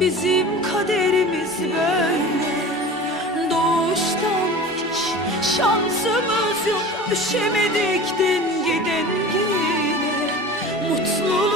Bizim kaderimiz böyle. Doğuştan hiç şansımız yok. Düşemedik din giden yine. Mutluluk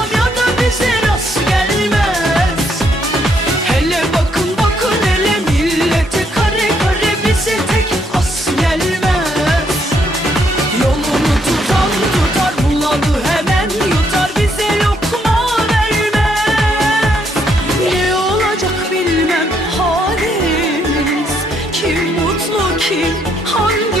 kim mutlu kim hangi